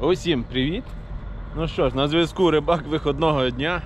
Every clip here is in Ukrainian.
Усім привіт! Ну що ж, на зв'язку рибак виходного дня.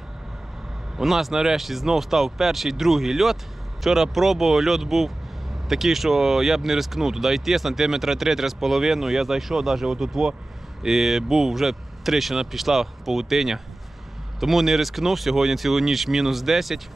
У нас нарешті знов став перший другий льот. Вчора пробував, льот був такий, що я б не рискнув туди йти, сантиметра 3-3,5. Я зайшов навіть отут і був вже тріщина пішла паутиня. Тому не рискнув, сьогодні цілу ніч мінус 10.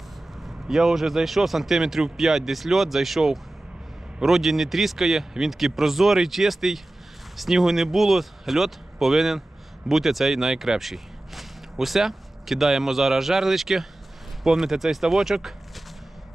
Я вже зайшов, сантиметрів 5 десь льот, зайшов. Вроді не тріскає, він такий прозорий, чистий, снігу не було, льот повинен бути цей найкрепший. Усе, кидаємо зараз жерлички. Помните цей ставочок.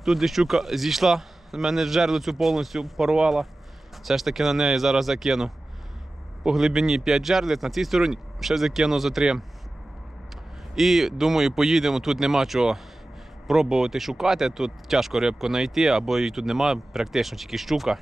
Тут де щука зійшла, в мене жерлицю повністю порвала. Все ж таки на неї зараз закину. По глибині 5 жерлиць, на цій стороні ще закину за 3. І думаю, поїдемо, тут нема чого пробувати шукати. Тут тяжко рибку знайти, або її тут немає, практично тільки щука.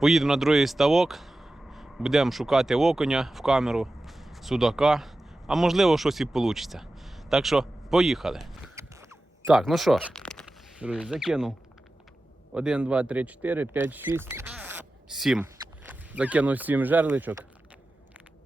Поїдемо на другий ставок, будемо шукати окуня в камеру, судака, а можливо щось і вийде. Так що поїхали. Так, ну що ж, друзі, закинув 1, 2, 3, 4, 5, 6, 7. Закинув 7 жерличок.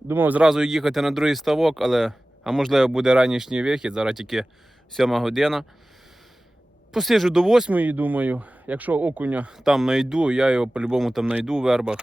Думав зразу їхати на другий ставок, але а можливо буде ранішній вихід, зараз тільки 7 година. Посиджу до 8 думаю, якщо окуня там знайду, я його по-любому там знайду в вербах.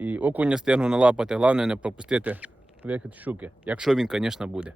І окуня стигну налапати, головне не пропустити вихід щуки, якщо він, звісно, буде.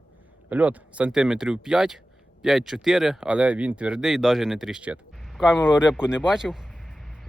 Льот сантиметрів 5, 5-4, але він твердий, навіть не тріщить. В камеру рибку не бачив,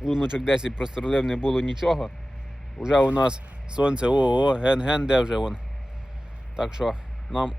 луночок 10 прострелив, не було нічого. Уже у нас сонце, ого, ген-ген, де вже вон. Так що нам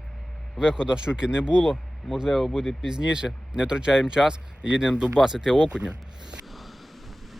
виходу щуки не було, можливо, буде пізніше. Не втрачаємо час, їдемо дубасити окуня.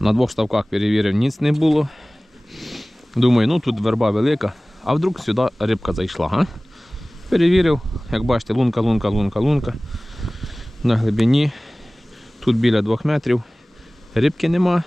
На двох ставках перевірив, ніц не було. Думаю, ну тут верба велика, а вдруг сюди рибка зайшла. А? Перевірив, як бачите, лунка, лунка, лунка, лунка. На глибині. Тут біля двох метрів. Рибки нема.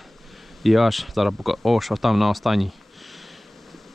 І аж зараз поки. О, що там на останній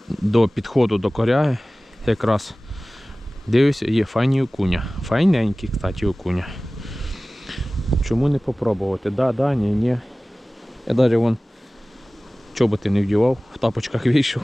до підходу до коряги якраз дивлюся, є файні окуня. Файненькі, кстати, окуня. Чому не попробувати? Да, да, ні, ні. Я навіть вон чоботи не вдівав, в тапочках вийшов.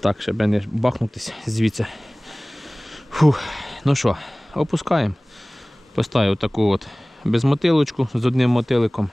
Так, щоб не бахнутися звідси. Фух. Ну що, опускаємо. Поставив таку от безмотилочку з одним мотиликом.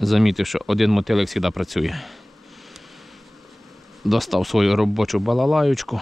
Замітив, що один мотилик завжди працює. Достав свою робочу балалаючку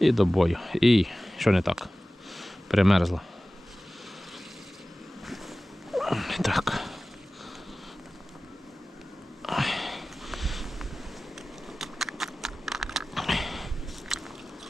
і до бою. І що не так? Примерзла. Так.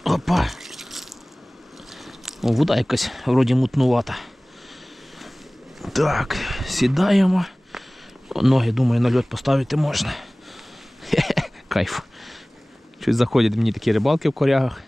Опа. Вода якась вроді мутнувата. Так, сідаємо. Ноги, думаю, на льот поставити можна. Кайф. Щось заходять мені такі рибалки в корягах.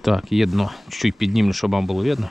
Так, є дно. Чуть-чуть піднімлю, щоб вам було видно.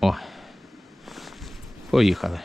О. Поїхали.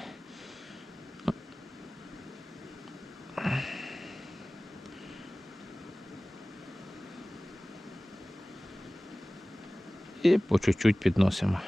І по чуть-чуть підносимо.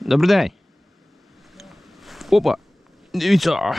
Добрий день. Опа! Дивіться!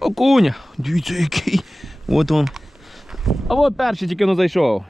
Окуня! Дивіться який! От он. А от перший тільки не зайшов.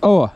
О!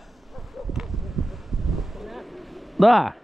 Да.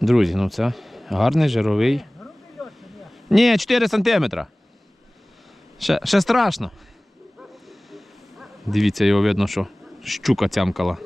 Друзі, ну це гарний жировий. Ні, 4 сантиметра. Ще, ще страшно. Дивіться, його видно, що щука цямкала,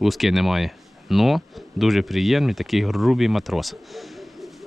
луски немає. Ну, дуже приємний, такий грубий матрос.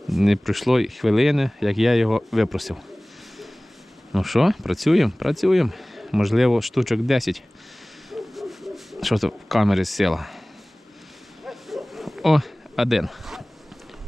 Не пройшло й хвилини, як я його випросив. Ну що, працюємо, працюємо. Можливо, штучок 10. Що то в камері сила. О, один.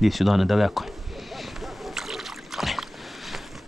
Іди сюди недалеко.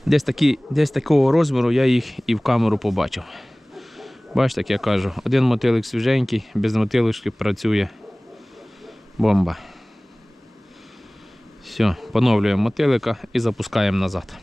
Десь, такі, десь такого розміру я їх і в камеру побачив. Бачите, як я кажу, один мотилик свіженький, без мотилочки працює бомба. Все, поновлюємо мотилика і запускаємо назад.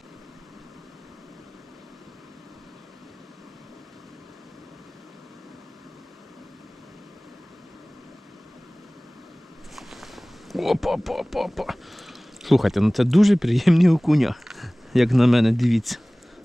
Опа-па-па-па. Слухайте, ну це дуже приємні окуня. Як на мене, дивіться.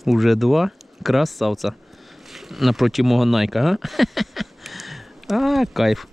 Уже два красавця. Напроти мого найка, а? А, кайф.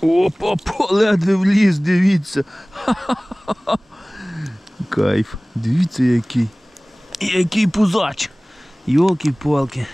Опа, ледве вліз, дивіться. Ха-ха-ха. Кайф. Дивіться який. Який пузач. Йолки-палки.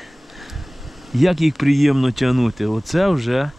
Як їх приємно тягнути. Оце вже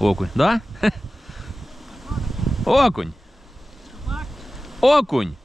окунь, да? Окунь. Окунь.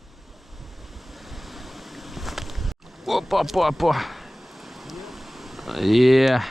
Опа-па-па. Є.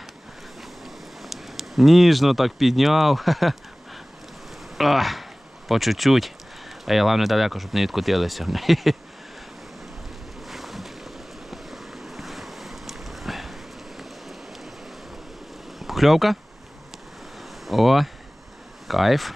Ніжно так підняв. По чуть-чуть. А я головне далеко, щоб не відкотилися. Пухльовка. О, кайф.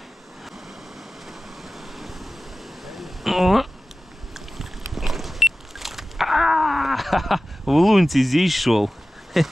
О. А, ха-ха, В лунці зійшов. Хе.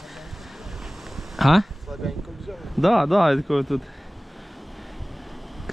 А? Слабенько взяв. Да, да, я такого тут.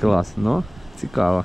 Клас, ну, цікаво.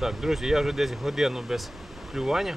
Так, друзі, я вже десь годину без клювання.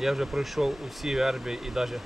Я вже пройшов усі верби і навіть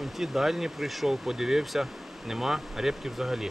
вон ті дальні прийшов, подивився, нема рибки взагалі.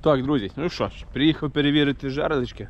Так, друзі, ну що ж, приїхав перевірити жерлички.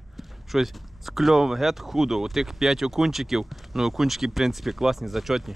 Щось з кльовом гет худо. Отих 5 окунчиків. Ну, окунчики, в принципі, класні, зачетні.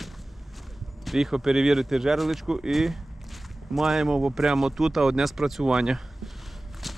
Приїхав перевірити жерличку і маємо прямо тут одне спрацювання.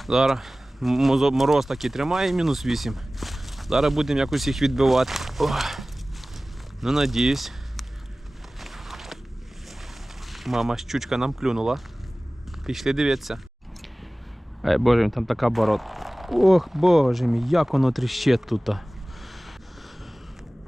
Зараз мороз таки тримає, мінус 8. Зараз будемо якось їх відбивати. О, ну надіюсь. Мама щучка нам клюнула. Пішли дивитися. Ай боже, там така бород. Ох, боже мій, як воно тріщить тут.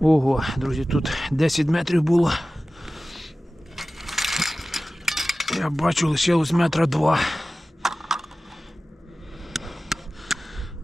Ого, друзі, тут 10 метрів було. Я бачу, лишилось метра два.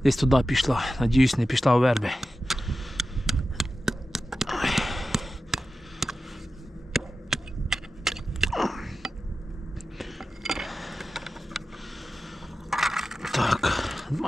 Десь туди пішла. Надіюсь, не пішла в верби.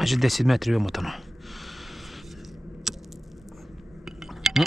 Майже 10 метрів вимотано. Ну,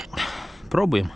пробуємо.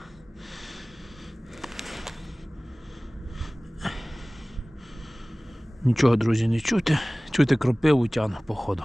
Нічого, друзі, не чути. Чути кропиву тяну, походу.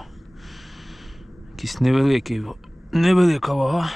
Якийсь невеликий, невелика вага.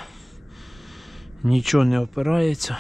Нічого не опирається.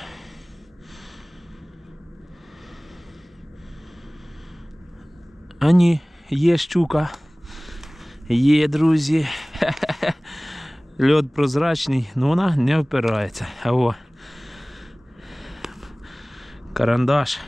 А ні, є щука. Є, друзі. Льод прозрачний, але вона не опирається. А о. Карандаш.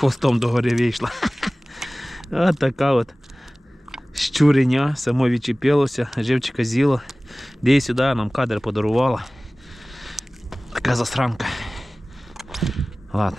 хвостом догори вийшла. От така от щуреня, само відчепилося, живчика з'їло. Де сюди нам кадр подарувала. Така засранка. Ладно.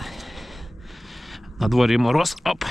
На дворі мороз. Оп.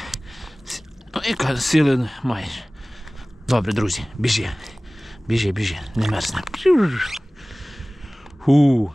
Ну, сили маєш. Добре, друзі, біжи. Біжи, біжи, не мерзне. Фу.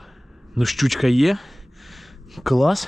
Ну, щучка є. Клас.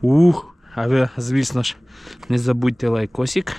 Ух. А ви, звісно ж, не забудьте лайкосик.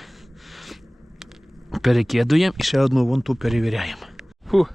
Перекидуємо і ще одну вон ту перевіряємо. Фух.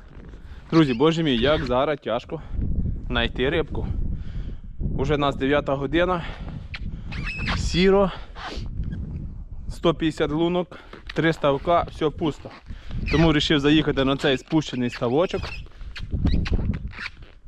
Друзі, боже мій, як зараз тяжко знайти рибку. Уже у нас 9 година. Сіро. 150 лунок, 3 ставка, все пусто. Тому вирішив заїхати на цей спущений ставочок.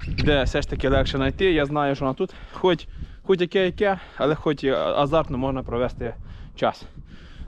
Де все ж таки легше знайти. Я знаю, що вона тут хоч хоч яке яке, але хоч і азартно можна провести час.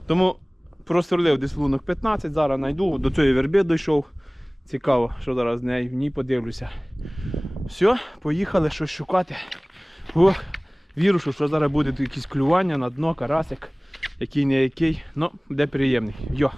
Тому просверлив десь лунок 15, зараз знайду, до цієї верби дійшов. Цікаво, що зараз з неї в ній подивлюся. Все, поїхали щось шукати. Ох, вірю, що, що зараз буде якісь клювання на дно, карасик, який не який, ну, де приємний. Йо.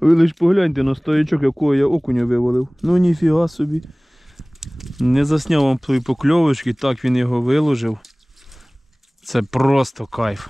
Ви лиш погляньте на стоячок, якого я окуня вивалив. Ну ніфіга собі. Не засняв вам той покльовочки, так він його виложив. Це просто кайф.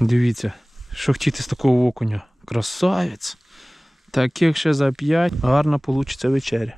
Дивіться, що хотіти з такого окуня. Красавець. Таких ще за 5 гарно вийде вечеря.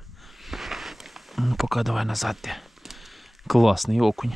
Ну, поки давай назад. Класний окунь.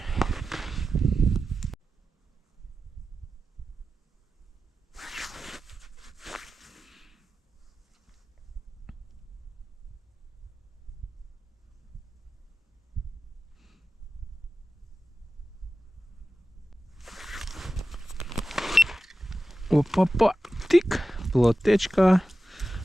Опа-па, тик, плотечка.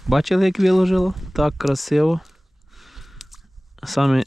Бачили, як виложило? Так красиво. Саме.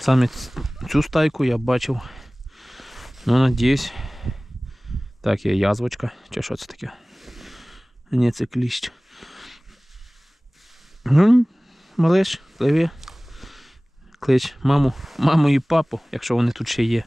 Саме цю стайку я бачив. Ну, надіюсь. Так, є язвочка. Чи що це таке? Ні, це кліщ. Ну, малиш, пливи. Клич маму, маму і папу, якщо вони тут ще є.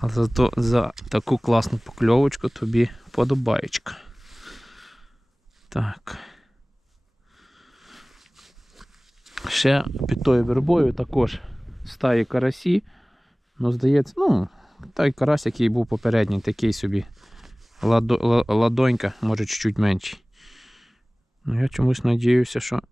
Але зато за таку класну покльовочку тобі подобаєчка. Так. Ще під тою вербою також стає карасі. Ну, здається, ну, той карась, який був попередній, такий собі. Ладо, ладонька, може чуть-чуть менший. Ну, я чомусь надіюся, що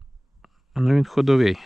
ну, він ходовий.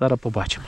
Зараз побачимо.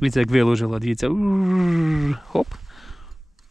Дивіться, як виложила, дивіться. Хоп.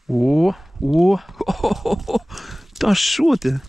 О, о, хо-хо-хо. Та що ти?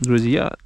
Друзі, я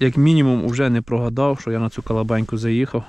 як мінімум вже не прогадав, що я на цю калабаньку заїхав.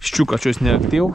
Щука щось не актив.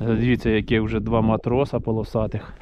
Дивіться, які вже два матроса полосатих.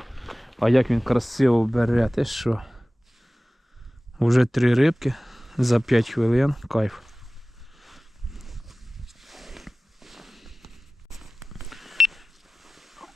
А як він красиво бере, ти що? Уже три рибки за 5 хвилин. Кайф.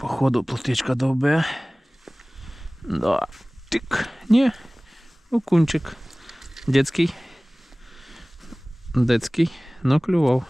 Походу плотичка довбе. Да. Тик. Ні. Окунчик. Детський. Детський. Ну клював.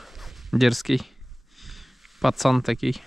Дерзкий. Пацан такий.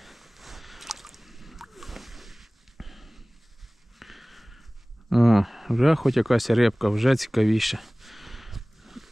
О, вже хоч якась рибка, вже цікавіше.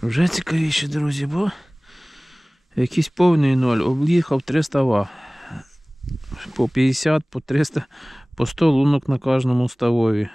Вже цікавіше, друзі, бо якийсь повний ноль, об'їхав 300 ва. По 50, по 300, по 100 лунок на кожному ставові.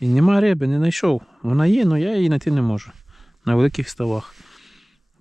І нема риби, не знайшов. Вона є, але я її знайти не можу. На великих ставах.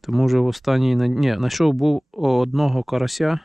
Тому вже в останній ні, знайшов був одного карася.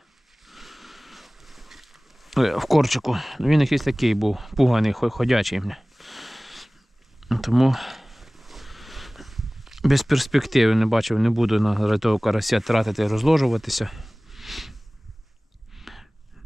Е, В корчику. Ну, Він якийсь такий був, пуганий, ходячий. Тому без перспективи не бачив, не буду на того карася тратити, розложуватися.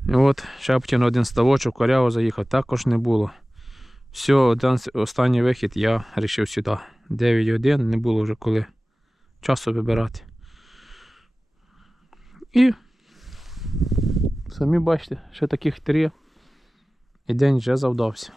От, ще один ставочок, коряво заїхав, також не було. Все, один, останній вихід я вирішив сюди. 9.1, не було вже коли часу вибирати. І самі бачите, ще таких три. І день вже завдався.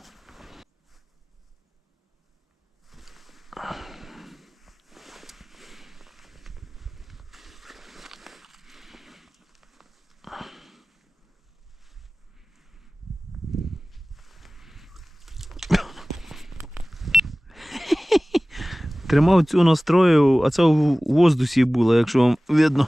Тримав цю настрою, а це в воздусі було, якщо вам видно,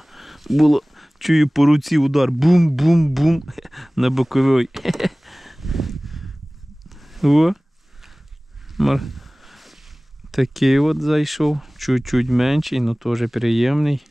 було чую по руці удар бум-бум-бум на боковій. О. Такий от зайшов, чуть-чуть менший, але теж приємний.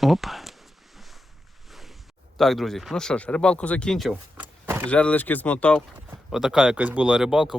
Оп. Так, друзі, ну що ж, рибалку закінчив. Жерлишки змотав. Отака якась була рибалка.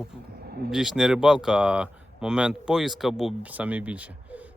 Більш не рибалка, а момент поїзка був найбільше.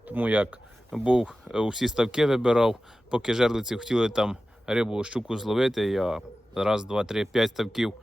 Тому як був, е, усі ставки вибирав, поки жерлиці хотіли там рибу щуку зловити, я раз, два, три, п'ять ставків.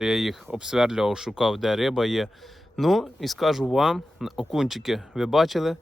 Я їх обсверлював, шукав, де риба є. Ну і скажу вам, окунчики ви бачили,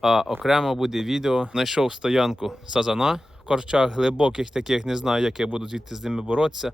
а окремо буде відео. Знайшов стоянку сазана в корчах глибоких таких, не знаю, як я буду звідти з ними боротися.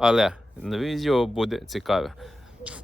Але на відео буде цікаве.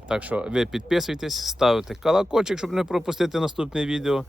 Так що ви підписуйтесь, ставте колокольчик, щоб не пропустити наступне відео.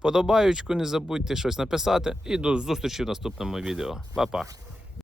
Подобаючку, не забудьте щось написати. І до зустрічі в наступному відео. Па-па!